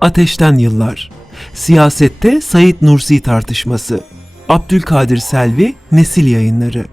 Ateşten Yıllar Siyasette Said Nursi tartışması Abdülkadir Selvi Nesil Yayınları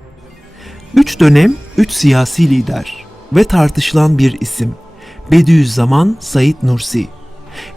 Üç dönem, üç siyasi lider ve tartışılan bir isim. Bediüzzaman Said Nursi.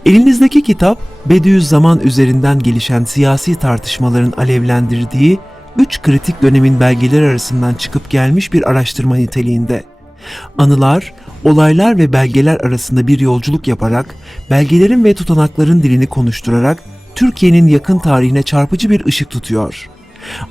Elinizdeki kitap, Bediüzzaman üzerinden gelişen siyasi tartışmaların alevlendirdiği üç kritik dönemin belgeleri arasından çıkıp gelmiş bir araştırma niteliğinde. Anılar, olaylar ve belgeler arasında bir yolculuk yaparak, belgelerin ve tutanakların dilini konuşturarak Türkiye'nin yakın tarihine çarpıcı bir ışık tutuyor.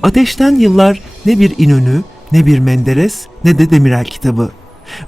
Ateşten Yıllar ne bir İnönü, ne bir Menderes, ne de Demirel kitabı.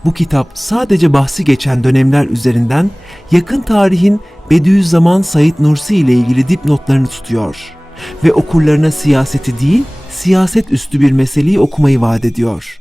Bu kitap sadece bahsi geçen dönemler üzerinden yakın tarihin Bediüzzaman Said Nursi ile ilgili dipnotlarını tutuyor ve okurlarına siyaseti değil, siyaset üstü bir meseleyi okumayı vaat ediyor.